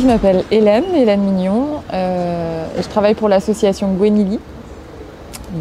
m'appelle Hélène, Hélène Mignon, euh, et je travaille pour l'association Gwenili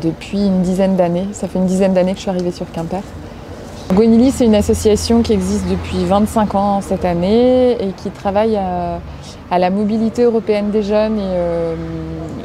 depuis une dizaine d'années. Ça fait une dizaine d'années que je suis arrivée sur Quimper. Gwenili, c'est une association qui existe depuis 25 ans cette année et qui travaille à, la mobilité européenne des jeunes et euh,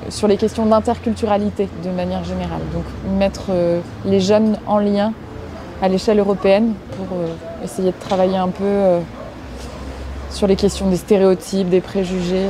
sur les questions d'interculturalité de manière générale. Donc mettre euh, les jeunes en lien à l'échelle européenne pour essayer de travailler un peu sur les questions des stéréotypes, des préjugés.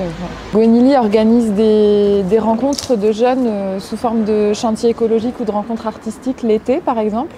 Gwenili organise des, rencontres de jeunes euh, sous forme de chantiers écologiques ou de rencontres artistiques l'été par exemple,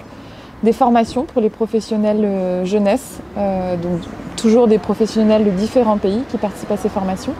des formations pour les professionnels euh, jeunesse, euh, donc toujours des professionnels de différents pays qui participent à ces formations.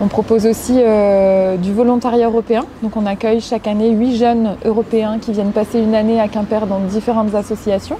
On propose aussi du volontariat européen, donc on accueille chaque année huit jeunes européens qui viennent passer une année à Quimper dans différentes associations.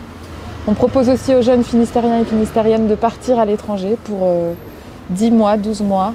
On propose aussi aux jeunes finistériens et finistériennes de partir à l'étranger pour 10 euh, mois, 12 mois.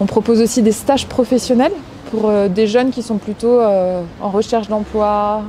On propose aussi des stages professionnels pour euh, des jeunes qui sont plutôt euh, en recherche d'emploi,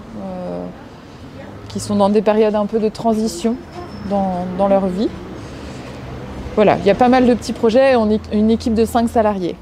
qui sont dans des périodes un peu de transition dans, leur vie. Voilà, il y a pas mal de petits projets, on est une équipe de 5 salariés.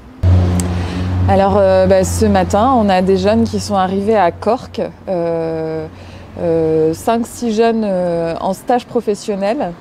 Alors bah, ce matin, on a des jeunes qui sont arrivés à Cork. 5-6 euh, jeunes euh, en stage professionnel.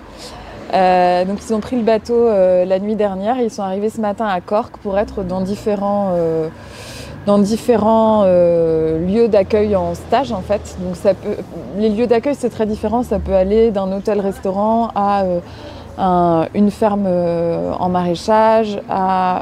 Euh, donc ils ont pris le bateau la nuit dernière ils sont arrivés ce matin à Cork pour être dans différents, lieux d'accueil en stage en fait. Donc les lieux d'accueil c'est très différent, ça peut aller d'un hôtel-restaurant à une ferme en maraîchage, à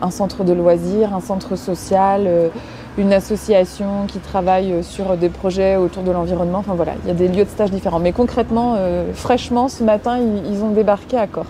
un centre de loisirs, un centre social une association qui travaille sur des projets autour de l'environnement. Enfin voilà, il y a des lieux de stage différents. Mais concrètement, euh, fraîchement, ce matin, ils, ont débarqué à Cork.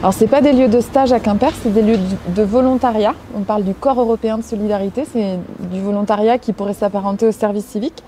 Alors c'est pas des lieux de stage à Quimper, c'est des lieux de volontariat. On parle du corps européen de solidarité, c'est du volontariat qui pourrait s'apparenter au service civique.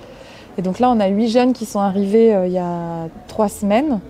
Et donc là, on a huit jeunes qui sont arrivés euh, il y a trois semaines.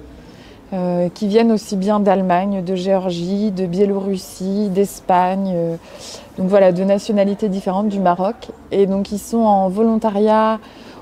Euh, qui viennent aussi bien d'Allemagne, de Géorgie, de Biélorussie, d'Espagne, euh, donc voilà, de nationalités différentes du Maroc. Et donc ils sont en volontariat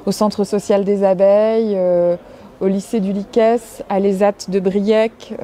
au Centre social des abeilles, euh, au lycée du Liquès, à l'ESAT de Briec,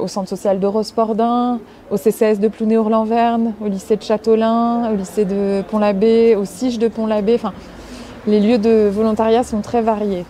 au Centre social de Rospordin, au CCS de Plouné-Ourlan-Verne, au lycée de Châteaulin, au lycée de Pont-l'Abbé, au CIGE de Pont-l'Abbé. Enfin, les lieux de volontariat sont très variés.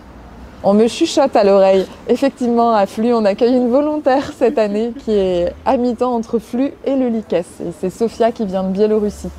On me chuchote à l'oreille. Effectivement, à Flux, on accueille une volontaire cette année qui est à mi-temps entre Flux et le Likes. Et c'est Sofia qui vient de Biélorussie.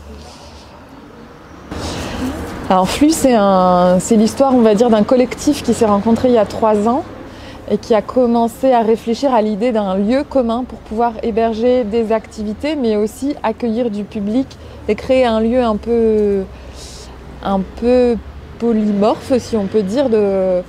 Alors Flux, c'est l'histoire, on va dire, d'un collectif qui s'est rencontré il y a trois ans et qui a commencé à réfléchir à l'idée d'un lieu commun pour pouvoir héberger des activités, mais aussi accueillir du public et créer un lieu un peu, un peu polymorphe, si on peut dire, de,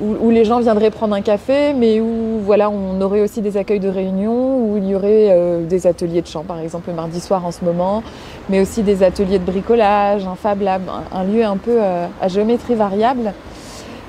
où, les gens viendraient prendre un café, mais où voilà, on aurait aussi des accueils de réunion, où il y aurait euh, des ateliers de chant, par exemple le mardi soir en ce moment, mais aussi des ateliers de bricolage, un Fab Lab, un, lieu un peu euh, à géométrie variable.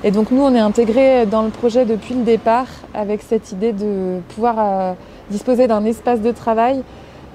Et donc nous, on est intégrés dans le projet depuis le départ avec cette idée de pouvoir euh, disposer d'un espace de travail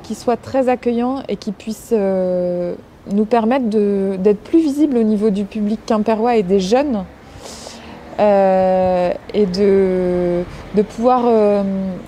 qui soit très accueillant et qui puisse nous permettre d'être plus visible au niveau du public quimpérois et des jeunes et de, pouvoir euh,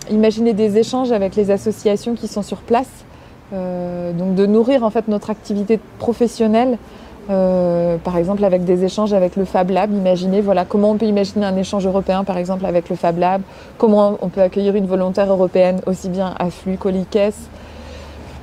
imaginer des échanges avec les associations qui sont sur place. Euh, donc de nourrir en fait notre activité professionnelle, par exemple avec des échanges avec le Fab Lab. Imaginez voilà comment on peut imaginer un échange européen par exemple avec le Fab Lab, comment on peut accueillir une volontaire européenne aussi bien à Flux qu'au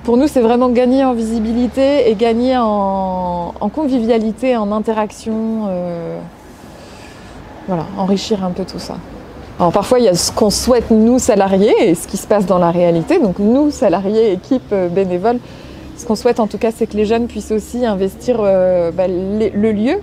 Pour nous, c'est vraiment gagner en visibilité et gagner en convivialité, en interaction. Voilà, enrichir un peu tout ça. Alors parfois, il y a ce qu'on souhaite nous, salariés, et ce qui se passe dans la réalité. Donc nous, salariés, équipe, euh, bénévoles, ce qu'on souhaite en tout cas, c'est que les jeunes puissent aussi investir euh, bah, le lieu,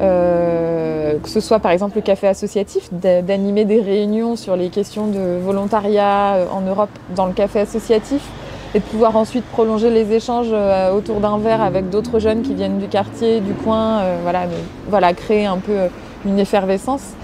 euh, que ce soit par exemple le café associatif, d'animer des réunions sur les questions de volontariat en Europe dans le café associatif, et de pouvoir ensuite prolonger les échanges autour d'un verre avec d'autres jeunes qui viennent du quartier, du coin, voilà, voilà, créer un peu une effervescence.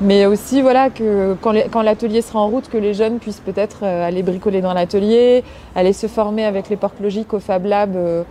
Mais aussi, voilà, que quand l'atelier sera en route, que les jeunes puissent peut-être euh, aller bricoler dans l'atelier, aller se former avec les portes logiques au Fab Lab, euh,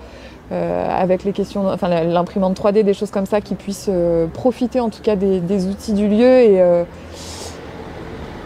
euh, avec les questions, enfin l'imprimante 3D, des choses comme ça, qui puissent profiter en tout cas des, outils du lieu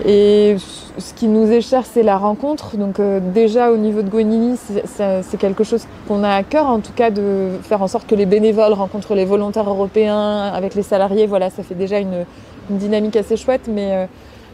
et ce qui nous est cher, c'est la rencontre. Donc euh, déjà au niveau de Gwenili, c'est quelque chose qu'on a à cœur, en tout cas de faire en sorte que les bénévoles rencontrent les volontaires européens avec les salariés. Voilà, ça fait déjà une, dynamique assez chouette. Mais euh,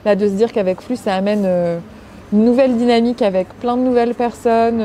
là, de se dire qu'avec Flux, ça amène euh, une nouvelle dynamique avec plein de nouvelles personnes,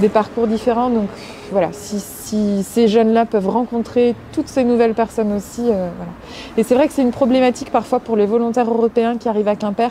des parcours différents. Donc voilà, si, ces jeunes-là peuvent rencontrer toutes ces nouvelles personnes aussi, voilà. Et c'est vrai que c'est une problématique parfois pour les volontaires européens qui arrivent à Quimper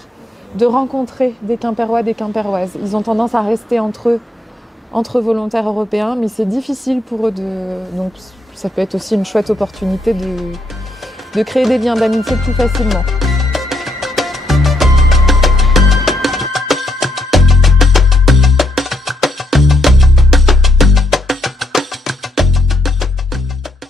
de rencontrer des Quimpérois, des Quimpéroises. Ils ont tendance à rester entre eux, entre volontaires européens, mais c'est difficile pour eux de. Donc ça peut être aussi une chouette opportunité de, de créer des liens d'amitié plus facilement.